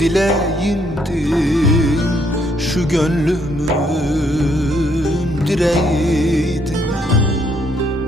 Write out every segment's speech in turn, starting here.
dileğimdin Şu gönlümün direğiydin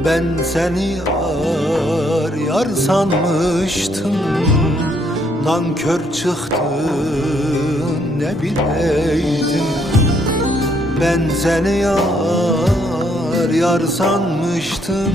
Ben seni yar yar sanmıştım. Nankör çıktın ne bileydim Ben seni yar yar sanmıştım.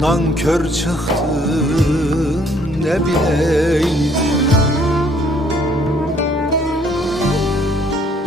Nankör çıktın ne bileydim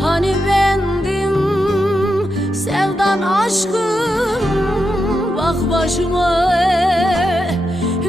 Hani bendim sevdan aşkım Bak başıma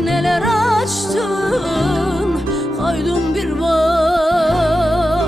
neler açtın. Koydun bir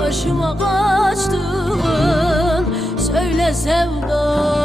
başıma kaçtın. Söyle sevdan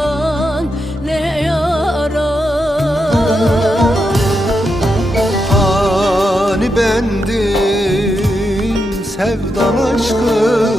Bendim sevdan aşkım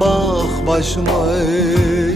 Bak başıma ey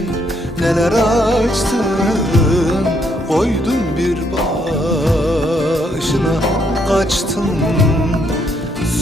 neler açtın Koydun bir başına kaçtın.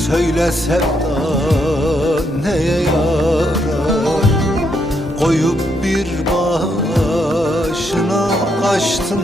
Söyle sevdan neye yarar? Koyup bir başına kaçtın.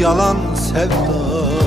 Yalan sevdan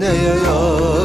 neye yarar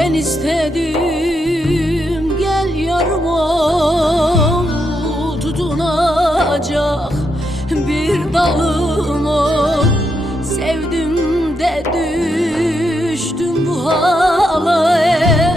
Ben istedim gel yarıma tutunacak bir dalım ol. Sevdim de düştüm bu hale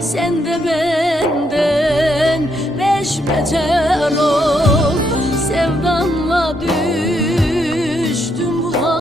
Sen de benden beş beter